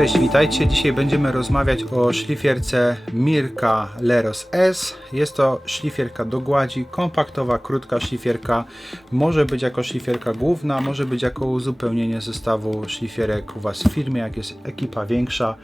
Cześć, witajcie. Dzisiaj będziemy rozmawiać o szlifierce Mirka Leros S. Jest to szlifierka do gładzi, kompaktowa, krótka szlifierka. Może być jako szlifierka główna, może być jako uzupełnienie zestawu szlifierek u Was w firmie, jak jest ekipa większa,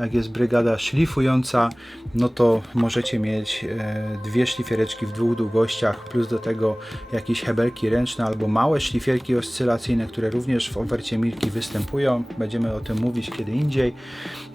jak jest brygada szlifująca, no to możecie mieć e, dwie szlifiereczki w dwóch długościach, plus do tego jakieś hebelki ręczne albo małe szlifierki oscylacyjne, które również w ofercie Mirki występują. Będziemy o tym mówić kiedy indziej.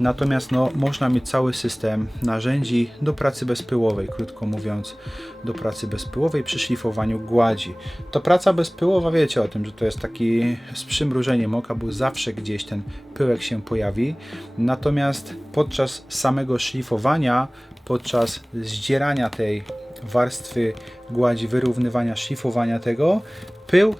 Natomiast no, można mieć cały system narzędzi do pracy bezpyłowej, krótko mówiąc, do pracy bezpyłowej przy szlifowaniu gładzi. To praca bezpyłowa, wiecie o tym, że to jest taki z przymrużeniem oka, bo zawsze gdzieś ten pyłek się pojawi. Natomiast podczas samego szlifowania, podczas zdzierania tej warstwy gładzi, wyrównywania, szlifowania tego, pył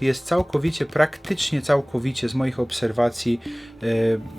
jest całkowicie, praktycznie całkowicie z moich obserwacji e,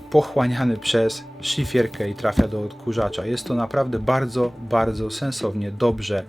pochłaniany przez szlifierkę i trafia do odkurzacza. Jest to naprawdę bardzo, bardzo sensownie, dobrze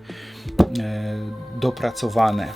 e, dopracowane.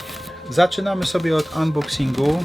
Zaczynamy sobie od unboxingu.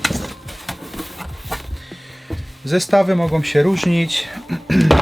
Zestawy mogą się różnić.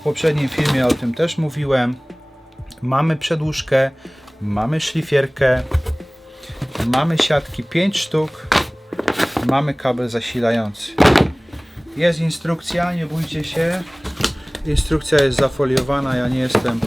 W poprzednim filmie o tym też mówiłem. Mamy przedłużkę, mamy szlifierkę, mamy siatki 5 sztuk, mamy kabel zasilający. Jest instrukcja, nie bójcie się. Instrukcja jest zafoliowana, ja nie jestem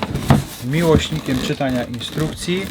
miłośnikiem czytania instrukcji,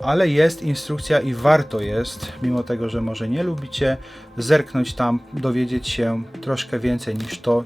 ale jest instrukcja i warto jest, mimo tego, że może nie lubicie, zerknąć tam, dowiedzieć się troszkę więcej niż to,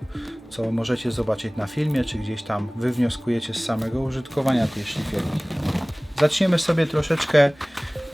co możecie zobaczyć na filmie, czy gdzieś tam wywnioskujecie z samego użytkowania tej szlifierki. Zaczniemy sobie troszeczkę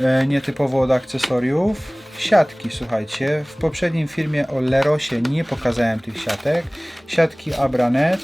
e, nietypowo od akcesoriów. Siatki, słuchajcie, w poprzednim filmie o Lerosie nie pokazałem tych siatek. Siatki Abranet.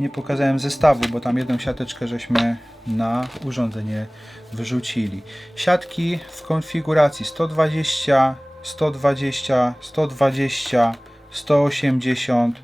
Nie pokazałem zestawu, bo tam jedną siateczkę żeśmy na urządzenie wyrzucili. Siatki w konfiguracji 120, 120, 120, 180,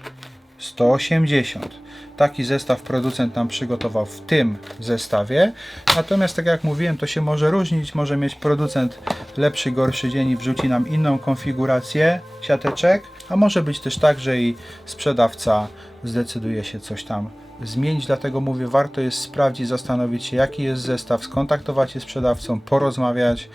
180. Taki zestaw producent nam przygotował w tym zestawie. Natomiast tak jak mówiłem, to się może różnić. Może mieć producent lepszy, gorszy dzień i wrzuci nam inną konfigurację siateczek, a może być też tak, że i sprzedawca zdecyduje się coś tam zmienić, dlatego mówię, warto jest sprawdzić, zastanowić się, jaki jest zestaw, skontaktować się z sprzedawcą, porozmawiać,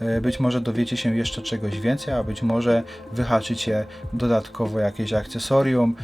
e, być może dowiecie się jeszcze czegoś więcej, a być może wyhaczycie dodatkowo jakieś akcesorium,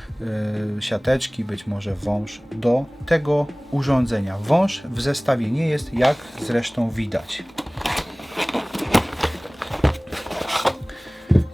e, siateczki, być może wąż do tego urządzenia. Wąż w zestawie nie jest, jak zresztą widać.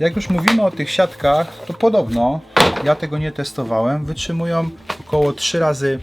Jak już mówimy o tych siatkach, to podobno, ja tego nie testowałem, wytrzymują około 3 razy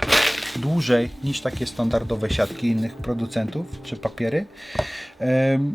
dłużej niż takie standardowe siatki innych producentów czy papiery.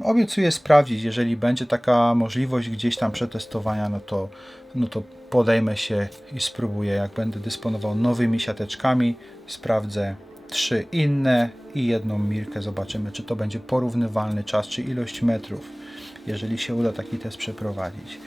Obiecuję sprawdzić, jeżeli będzie taka możliwość gdzieś tam przetestowania, no to, no to podejmę się i spróbuję, jak będę dysponował nowymi siateczkami, sprawdzę trzy inne i jedną mirkę, zobaczymy, czy to będzie porównywalny czas, czy ilość metrów jeżeli się uda taki test przeprowadzić.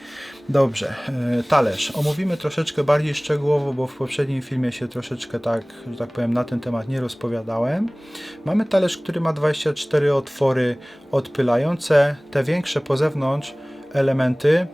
Dobrze, e, talerz. Omówimy troszeczkę bardziej szczegółowo, bo w poprzednim filmie się troszeczkę tak, że tak powiem, na ten temat nie rozpowiadałem. Mamy talerz, który ma 24 otwory odpylające. Te większe po zewnątrz elementy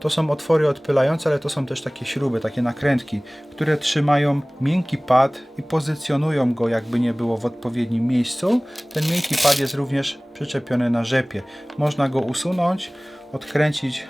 to są otwory odpylające, ale to są też takie śruby, takie nakrętki, które trzymają miękki pad i pozycjonują go jakby nie było w odpowiednim miejscu. Ten miękki pad jest również przyczepiony na rzepie. Można go usunąć, odkręcić,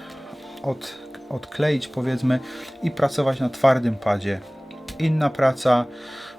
od, odkleić powiedzmy i pracować na twardym padzie. Inna praca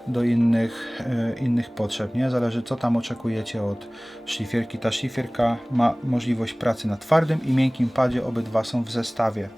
do innych, e, innych potrzeb, nie? Zależy co tam oczekujecie od szlifierki. Ta szlifierka ma możliwość pracy na twardym i miękkim padzie, obydwa są w zestawie.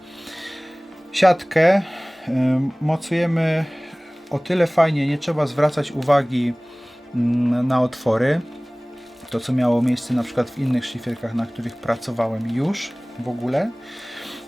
Siatkę mocujemy o tyle fajnie, nie trzeba zwracać uwagi mm, na otwory. To co miało miejsce na przykład w innych szlifierkach, na których pracowałem już w ogóle.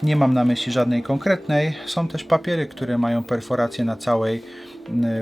Nie mam na myśli żadnej konkretnej. Są też papiery, które mają perforację na całej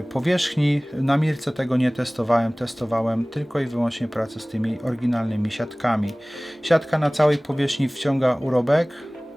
powierzchni. Na Mirce tego nie testowałem, testowałem tylko i wyłącznie pracę z tymi oryginalnymi siatkami. Siatka na całej powierzchni wciąga urobek,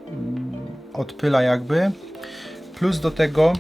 mm, odpyla jakby, plus do tego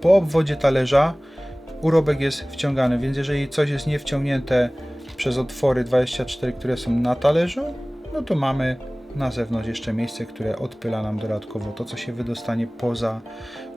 po obwodzie talerza urobek jest wciągany, więc jeżeli coś jest nie wciągnięte przez otwory 24, które są na talerzu, no to mamy na zewnątrz jeszcze miejsce, które odpyla nam dodatkowo to, co się wydostanie poza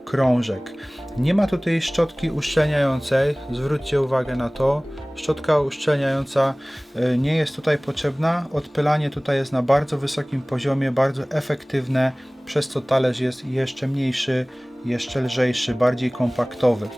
krążek. Nie ma tutaj szczotki uszczelniającej, zwróćcie uwagę na to. Szczotka uszczelniająca y, nie jest tutaj potrzebna. Odpylanie tutaj jest na bardzo wysokim poziomie, bardzo efektywne, przez co talerz jest jeszcze mniejszy, jeszcze lżejszy, bardziej kompaktowy.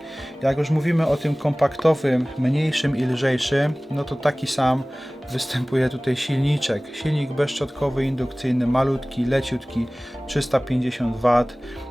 Jak już mówimy o tym kompaktowym, mniejszym i lżejszym, no to taki sam występuje tutaj silniczek. Silnik bezszczotkowy, indukcyjny, malutki, leciutki, 350 W,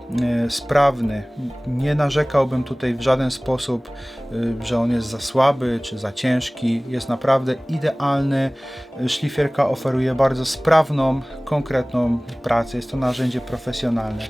yy, sprawny. Nie narzekałbym tutaj w żaden sposób, yy, że on jest za słaby czy za ciężki. Jest naprawdę idealny. Szlifierka oferuje bardzo sprawną, konkretną pracę. Jest to narzędzie profesjonalne.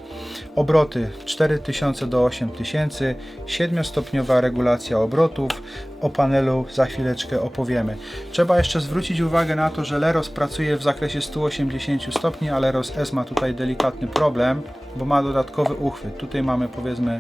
Obroty 4000 do 8000, 7-stopniowa regulacja obrotów. O panelu za chwileczkę opowiemy. Trzeba jeszcze zwrócić uwagę na to, że Leros pracuje w zakresie 180 stopni, a Leros S ma tutaj delikatny problem, bo ma dodatkowy uchwyt. Tutaj mamy powiedzmy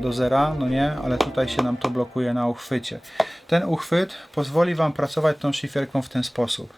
do zera, no nie, ale tutaj się nam to blokuje na uchwycie. Ten uchwyt pozwoli Wam pracować tą szlifierką w ten sposób.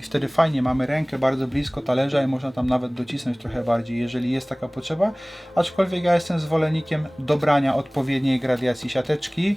I wtedy fajnie, mamy rękę bardzo blisko talerza i można tam nawet docisnąć trochę bardziej, jeżeli jest taka potrzeba. Aczkolwiek ja jestem zwolennikiem dobrania odpowiedniej gradiacji siateczki,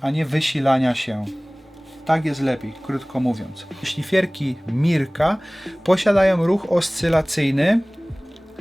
a nie wysilania się. Tak jest lepiej, krótko mówiąc. Szlifierki Mirka posiadają ruch oscylacyjny,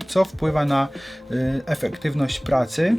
co wpływa na y, efektywność pracy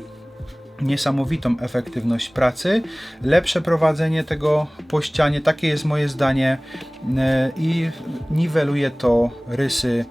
niesamowitą efektywność pracy, lepsze prowadzenie tego po ścianie, takie jest moje zdanie y, i niweluje to rysy,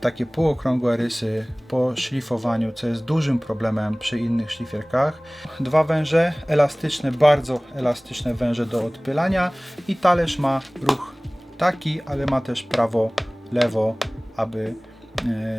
takie półokrągłe rysy po szlifowaniu, co jest dużym problemem przy innych szlifierkach. Dwa węże elastyczne, bardzo elastyczne węże do odpylania i talerz ma ruch taki, ale ma też prawo, lewo, aby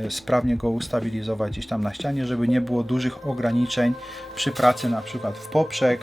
sprawnie go ustabilizować gdzieś tam na ścianie, żeby nie było dużych ograniczeń przy pracy na przykład w poprzek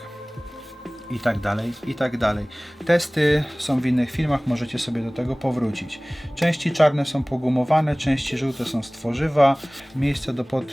i tak dalej, i tak dalej. Testy są w innych filmach, możecie sobie do tego powrócić. Części czarne są pogumowane, części żółte są z tworzywa, miejsce do pod,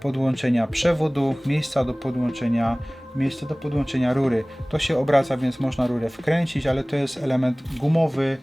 podłączenia przewodu, miejsca do podłączenia miejsce do podłączenia rury. To się obraca, więc można rurę wkręcić, ale to jest element gumowy,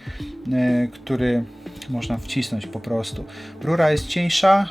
e, który można wcisnąć po prostu. Rura jest cieńsza,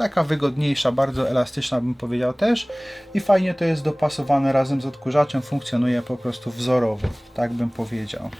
taka wygodniejsza, bardzo elastyczna bym powiedział też i fajnie to jest dopasowane razem z odkurzaczem, funkcjonuje po prostu wzorowo, tak bym powiedział.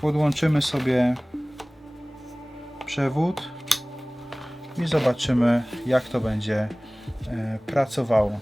Podłączymy sobie przewód i zobaczymy jak to będzie e, pracowało.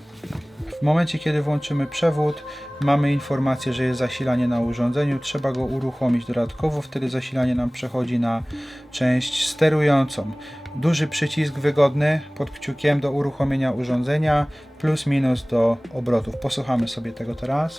W momencie, kiedy włączymy przewód, mamy informację, że jest zasilanie na urządzeniu. Trzeba go uruchomić dodatkowo, wtedy zasilanie nam przechodzi na część sterującą. Duży przycisk wygodny pod kciukiem do uruchomienia urządzenia, plus minus do obrotów. Posłuchamy sobie tego teraz.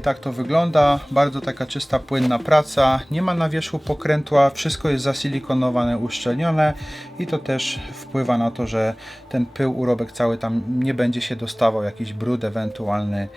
Więcej tak to wygląda. Bardzo taka czysta, płynna praca. Nie ma na wierzchu pokrętła, wszystko jest zasilikonowane, uszczelnione i to też wpływa na to, że ten pył, urobek cały tam nie będzie się dostawał, jakiś brud ewentualny.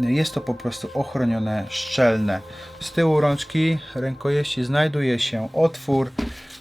Jest to po prostu ochronione, szczelne. Z tyłu rączki rękojeści znajduje się otwór,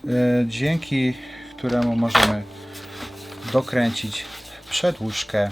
yy, dzięki któremu możemy dokręcić przedłużkę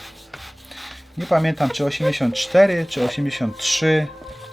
nie pamiętam czy 84 czy 83.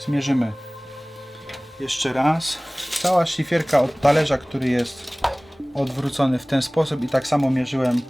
Zmierzymy jeszcze raz. Cała szlifierka od talerza, który jest odwrócony w ten sposób i tak samo mierzyłem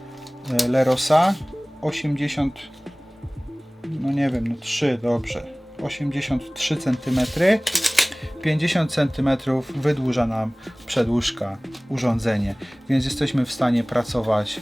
e, Lerosa 80 no nie wiem, no 3, dobrze 83 cm 50 cm wydłuża nam przedłużka urządzenie, więc jesteśmy w stanie pracować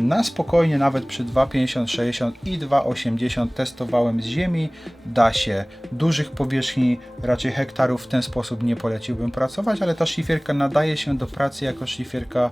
na spokojnie nawet przy 2,50, 60 i 2,80 testowałem z ziemi, da się dużych powierzchni, raczej hektarów w ten sposób nie poleciłbym pracować, ale ta szlifierka nadaje się do pracy jako szlifierka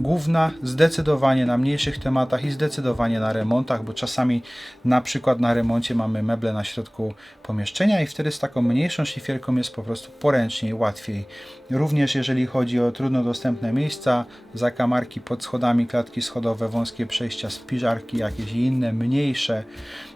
główna, zdecydowanie na mniejszych tematach i zdecydowanie na remontach, bo czasami na przykład na remoncie mamy meble na środku pomieszczenia i wtedy z taką mniejszą szlifierką jest po prostu poręczniej, łatwiej. Również jeżeli chodzi o trudno dostępne miejsca, zakamarki pod schodami, klatki schodowe, wąskie przejścia, spiżarki, jakieś inne, mniejsze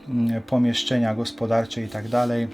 mm, pomieszczenia gospodarcze i tak dalej.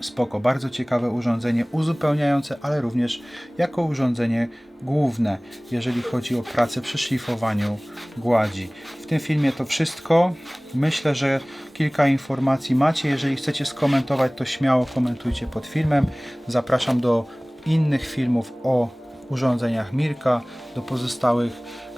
Spoko, bardzo ciekawe urządzenie uzupełniające, ale również jako urządzenie główne, jeżeli chodzi o pracę przy szlifowaniu gładzi. W tym filmie to wszystko. Myślę, że kilka informacji macie. Jeżeli chcecie skomentować, to śmiało komentujcie pod filmem. Zapraszam do innych filmów o urządzeniach Mirka, do pozostałych,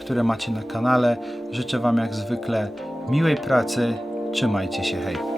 które macie na kanale. Życzę Wam jak zwykle miłej pracy. Trzymajcie się, hej!